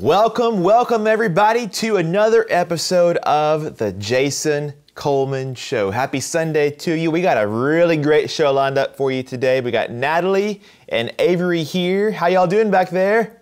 Welcome, welcome everybody to another episode of the Jason Coleman Show. Happy Sunday to you. We got a really great show lined up for you today. We got Natalie and Avery here. How y'all doing back there?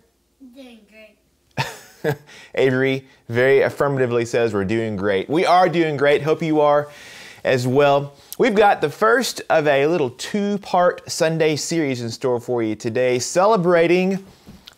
Doing great. Avery very affirmatively says we're doing great. We are doing great. Hope you are as well. We've got the first of a little two part Sunday series in store for you today, celebrating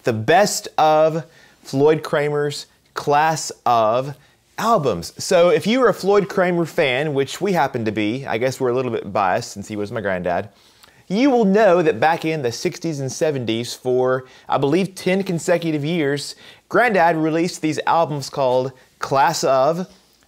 the best of Floyd Cramer's class of albums. So if you were a Floyd Cramer fan, which we happen to be, I guess we're a little bit biased since he was my granddad, you will know that back in the 60s and 70s, for I believe 10 consecutive years, Granddad released these albums called Class of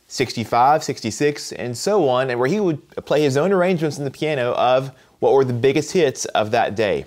65, 66, and so on, and where he would play his own arrangements on the piano of what were the biggest hits of that day.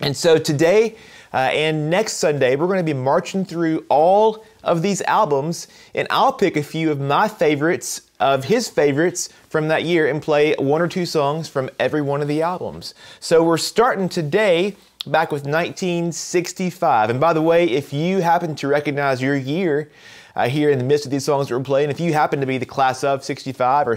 And so today, uh, and next Sunday, we're going to be marching through all of these albums, and I'll pick a few of my favorites of his favorites from that year and play one or two songs from every one of the albums. So we're starting today back with 1965. And by the way, if you happen to recognize your year, uh, here in the midst of these songs that we're playing, if you happen to be the class of 65 or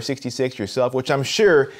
66 yourself, which I'm sure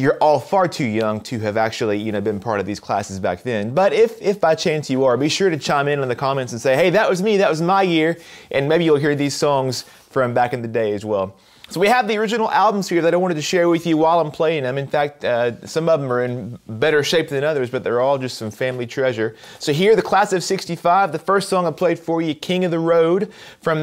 you're all far too young to have actually, you know, been part of these classes back then. But if, if by chance you are, be sure to chime in in the comments and say, hey, that was me, that was my year, and maybe you'll hear these songs from back in the day as well. So we have the original albums here that I wanted to share with you while I'm playing them. In fact, uh, some of them are in better shape than others, but they're all just some family treasure. So here, the class of 65, the first song I played for you, King of the Road from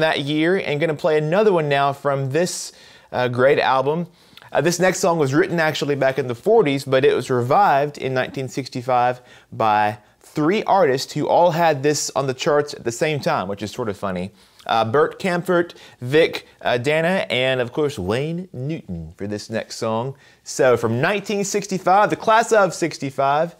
that year, and going to play another one now from this uh, great album. Uh, this next song was written actually back in the 40s, but it was revived in 1965 by three artists who all had this on the charts at the same time, which is sort of funny. Uh, Bert Kaempfert, Vic uh, Dana, and of course Wayne Newton for this next song. So from 1965, the class of 65,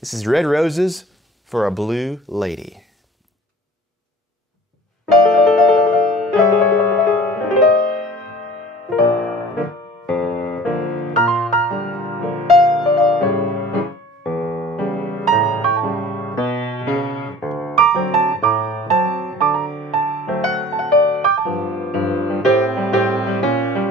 this is Red Roses for a Blue Lady.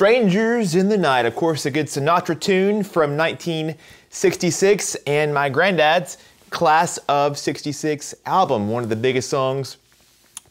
Strangers in the Night, of course, a good Sinatra tune from 1966 and my granddad's Class of 66 album, one of the biggest songs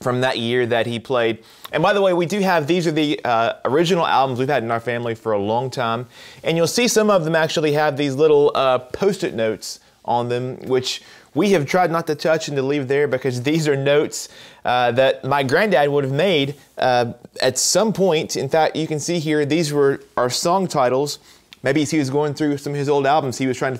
from that year that he played. And by the way, we do have these are the uh, original albums we've had in our family for a long time. And you'll see some of them actually have these little uh, post it notes on them, which we have tried not to touch and to leave there because these are notes uh, that my granddad would have made uh, at some point. In fact, you can see here, these were our song titles. Maybe he was going through some of his old albums, he was trying to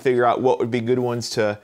figure out what would be good ones to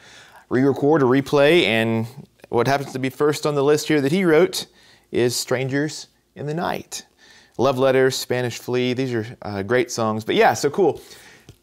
re record or replay. And what happens to be first on the list here that he wrote is Strangers in the Night. Love Letters, Spanish Flea, these are uh, great songs. But yeah, so cool.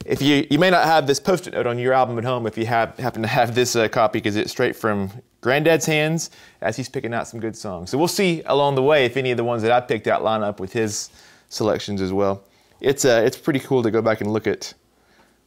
If you, you may not have this post-it note on your album at home if you have, happen to have this uh, copy because it's straight from Granddad's hands as he's picking out some good songs. So we'll see along the way if any of the ones that I picked out line up with his selections as well. It's, uh, it's pretty cool to go back and look at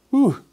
whew,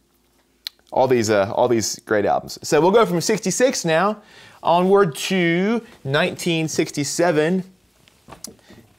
all, these, uh, all these great albums. So we'll go from 66 now onward to 1967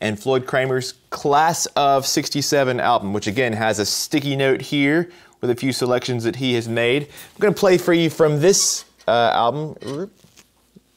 and Floyd Cramer's Class of 67 album, which again has a sticky note here with a few selections that he has made. I'm going to play for you from this uh, album.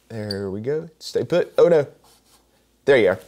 There we go. Stay put. Oh no. There you are.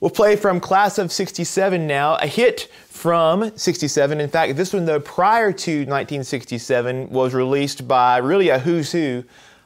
We'll play from Class of 67 now, a hit from 67. In fact, this one, though, prior to 1967, was released by really a who's who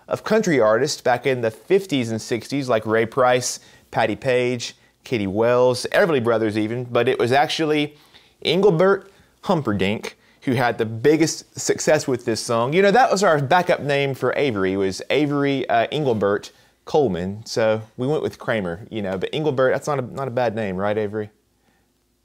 of country artists back in the 50s and 60s, like Ray Price, Patti Page, Kitty Wells, Everly Brothers even, but it was actually Engelbert Humperdinck who had the biggest success with this song. You know, that was our backup name for Avery, was Avery uh, Engelbert Coleman. So we went with Cramer, you know, but Engelbert, that's not a, not a bad name, right, Avery?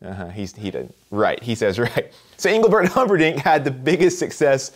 Uh-huh, he's, he did Right, he says right. So Engelbert Humperdinck had the biggest success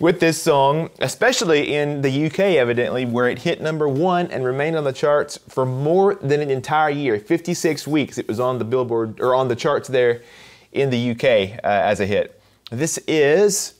with this song, especially in the UK, evidently, where it hit number one and remained on the charts for more than an entire year 56 weeks. It was on the Billboard or on the charts there in the UK uh, as a hit. This is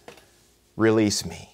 Release Me.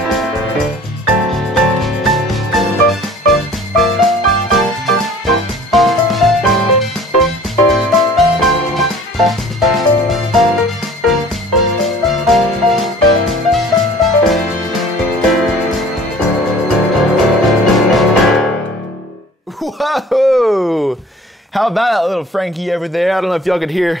Frankie over there? I don't know if y'all could hear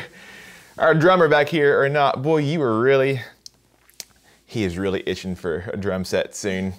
our drummer back here or not. Boy, you were really, he is really itching for a drum set soon.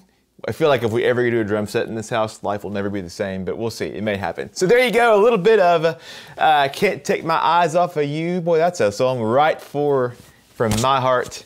I feel like if we ever do a drum set in this house, life will never be the same, but we'll see. It may happen. So there you go, a little bit of uh, Can't Take My Eyes Off of You. Boy, that's a song right for, from my heart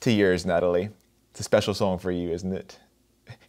to yours, Natalie. It's a special song for you, isn't it?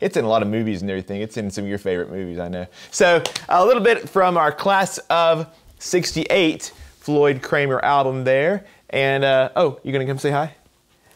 It's in a lot of movies and everything. It's in some of your favorite movies, I know. So a little bit from our class of 68 Floyd Cramer album there. And, uh, oh, you gonna come say hi?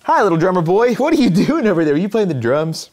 Hi, little drummer boy. What are you doing over there? Are you playing the drums?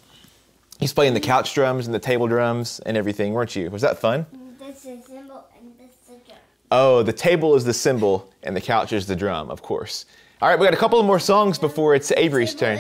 He's playing the couch drums and the table drums and everything, weren't you? Was that fun? This is cymbal and this is drum. Oh, the table is the cymbal and the couch is the drum, of course. All right, we got a couple of more songs before it's Avery's turn.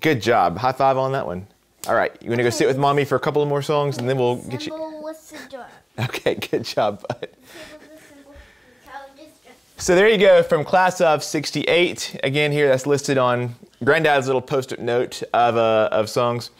Good job. High five on that one. All right, you want to go sit with mommy for a couple of more songs and then we'll get you. Was the drum. Okay, good job, bud. Cymbal is a cymbal. the couch is drum. So there you go from class of 68. Again, here that's listed on Granddad's little post-it note of, uh, of songs.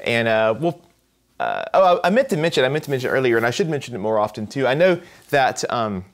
And uh, we'll, uh, oh, I meant to mention, I meant to mention earlier, and I should mention it more often too. I know that um,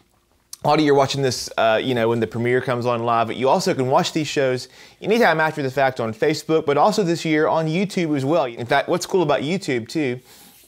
a lot of you are watching this, uh, you know, when the premiere comes on live, but you also can watch these shows anytime after the fact on Facebook, but also this year on YouTube as well. In fact, what's cool about YouTube too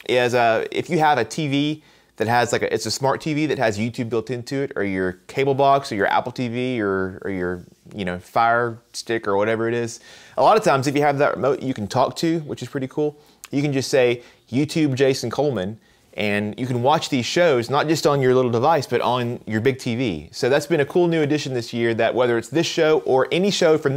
is uh, if you have a TV that has like a, it's a smart TV that has YouTube built into it, or your cable box, or your Apple TV, or or your you know Fire Stick or whatever it is. A lot of times, if you have that remote, you can talk to, which is pretty cool. You can just say YouTube Jason Coleman, and you can watch these shows not just on your little device, but on your big TV. So that's been a cool new addition this year. That whether it's this show or any show from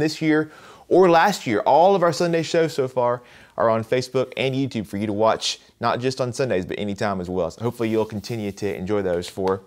this year or last year, all of our Sunday shows so far are on Facebook and YouTube for you to watch, not just on Sundays, but anytime as well. So hopefully you'll continue to enjoy those for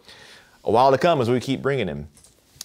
a while to come as we keep bringing them.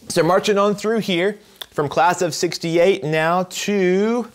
So marching on through here from class of 68 now to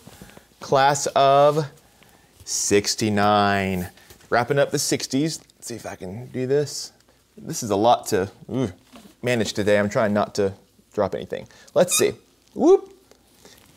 class of 69. Wrapping up the 60s. Let's see if I can do this. This is a lot to ooh, manage today. I'm trying not to drop anything. Let's see. Whoop.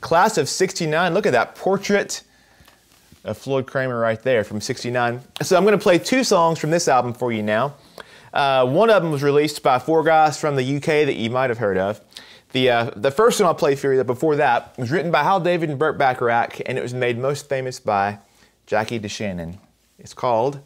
Class of 69. Look at that portrait of Floyd Cramer right there from 69. So I'm going to play two songs from this album for you now. Uh, one of them was released by four guys from the UK that you might have heard of. The, uh, the first one I'll play for you that before that was written by Hal David and Burt Bacharach, and it was made most famous by Jackie DeShannon. It's called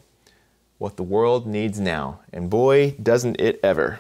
What the World Needs Now, and boy, doesn't it ever.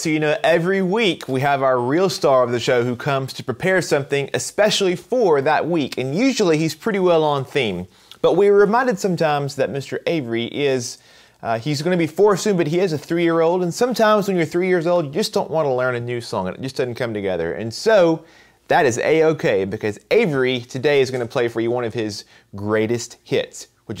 So you know, every week we have our real star of the show who comes to prepare something especially for that week. And usually he's pretty well on theme. But we're reminded sometimes that Mr. Avery is, uh, he's going to be four soon, but he is a three year old. And sometimes when you're three years old, you just don't want to learn a new song and it just doesn't come together. And so that is a okay because Avery today is going to play for you one of his greatest hits, which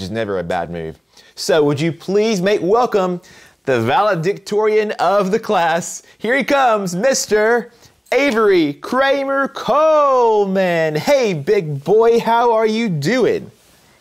is never a bad move. So would you please make welcome the valedictorian of the class. Here he comes, Mr. Avery Cramer Coleman. Hey, big boy, how are you doing?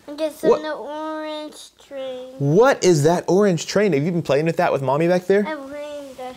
I'm just What- on the orange train. What is that orange train? Have you been playing with that with mommy back there? I'm playing the.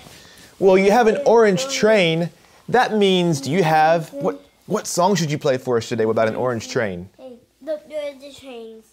Well, you have an orange train. That means do you have mm-hmm. what what song should you play for us today about an orange train? Hey, look, there's the trains.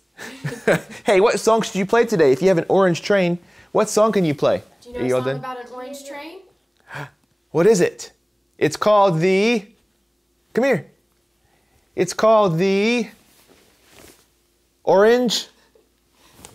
hey, what song should you play today? If you have an orange train, what song can you play? Do you know Are a song about an orange train? What is it? It's called the. Come here. It's called the. Orange.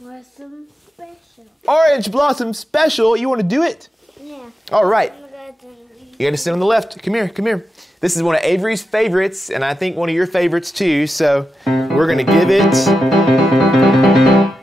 Blossom special. Orange Blossom Special. You want to do it? Yeah. All right. My God, then we- You got to sit on the left. Come here. Come here. This is one of Avery's favorites, and I think one of your favorites too. So we're going to give it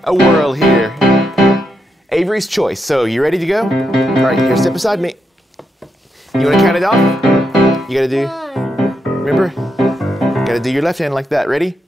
a whirl here. Avery's choice. So you ready to go? All right, here, step beside me. You want to count it off? You got to do. Remember? Got to do your left hand like that. Ready?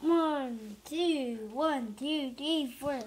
one, two, one, two, three, four.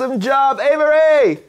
Awesome job, Avery!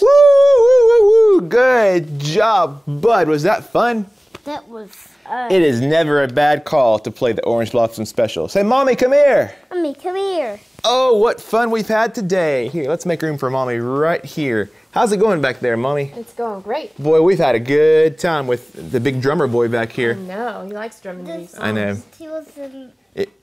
Woo, woo, woo, woo! Good job, bud. Was that fun? That was. Uh, It is never a bad call to play the Orange Blossom Special. Say, Mommy, come here! Mommy, come here. Oh, what fun we've had today. Here, let's make room for Mommy right here. How's it going back there, Mommy? It's going great. Boy, we've had a good time with the big drummer boy back here. No, he likes drumming to these This songs. I know. He was in. It,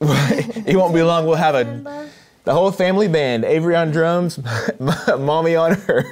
it won't be long. We'll have a Remember? The whole family band. Avery on drums, mommy on her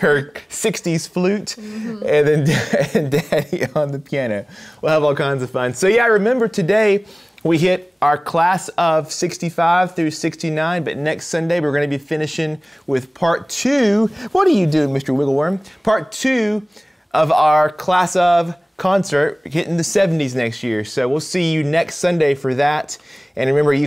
her 60s flute, mm-hmm. and then and daddy on the piano. We'll have all kinds of fun. So yeah, remember today we hit our class of 65 through 69, but next Sunday we're going to be finishing with part two. What are you doing, Mr. Wiggleworm? Part two of our class of concert hitting the 70s next year. So we'll see you next Sunday for that. And remember, you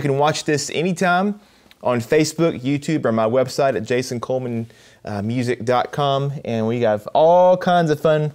can watch this anytime on Facebook, YouTube, or my website at jasoncolemanmusic.com. And we have all kinds of fun.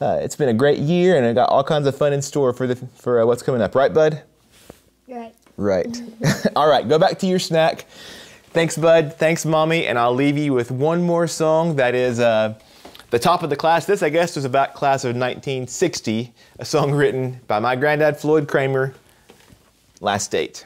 Uh, it's been a great year, and I got all kinds of fun in store for the for uh, what's coming up. Right, Bud? Right. Right. all right, go back to your snack. Thanks, Bud. Thanks, Mommy. And I'll leave you with one more song that is uh, the top of the class. This, I guess, was about class of 1960, a song written by my granddad, Floyd Cramer, Last Date.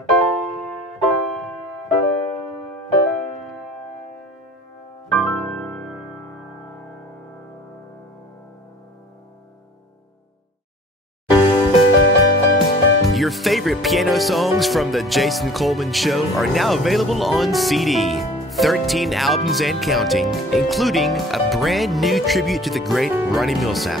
Your favorite piano songs from The Jason Coleman Show are now available on CD. 13 albums and counting, including a brand new tribute to the great Ronnie Milsap.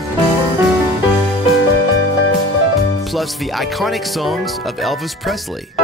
Plus the iconic songs of Elvis Presley.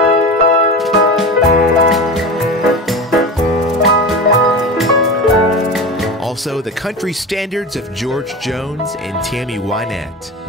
Also, the country standards of George Jones and Tammy Wynette.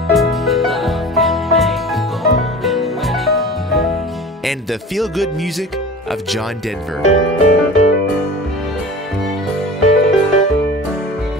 And the feel good music of John Denver.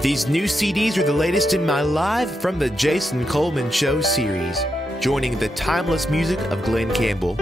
These new CDs are the latest in my Live from the Jason Coleman Show series, joining the timeless music of Glen Campbell,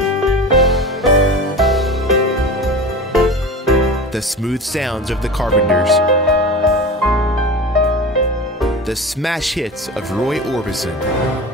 the smooth sounds of the Carpenters, the smash hits of Roy Orbison,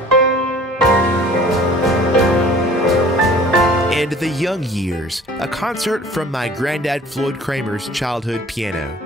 and The Young Years, a concert from my granddad Floyd Cramer's childhood piano.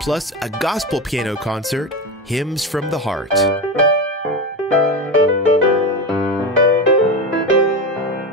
Plus a gospel piano concert, Hymns from the Heart.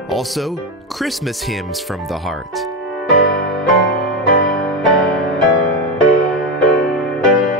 Also, Christmas hymns from the heart.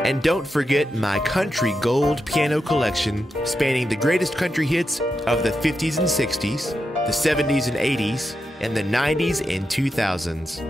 And don't forget my country gold piano collection spanning the greatest country hits of the 50s and 60s, the 70s and 80s, and the 90s and 2000s.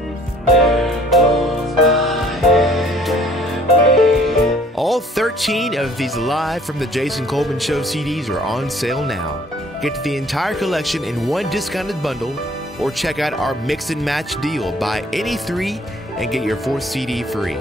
All 13 of these live from the Jason Coleman Show CDs are on sale now. Get the entire collection in one discounted bundle or check out our mix and match deal. Buy any three and get your fourth CD free.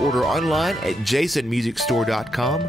Order online at jasonmusicstore.com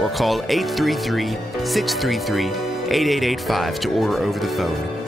or call 833 633 8885 to order over the phone.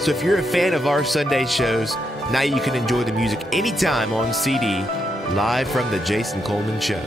So if you're a fan of our Sunday shows, now you can enjoy the music anytime on CD, live from the Jason Coleman Show.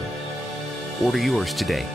Order yours today.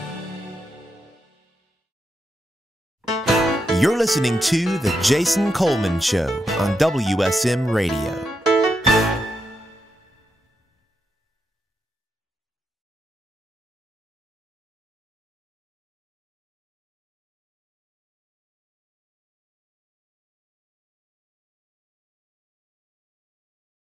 You're listening to The Jason Coleman Show on WSM Radio.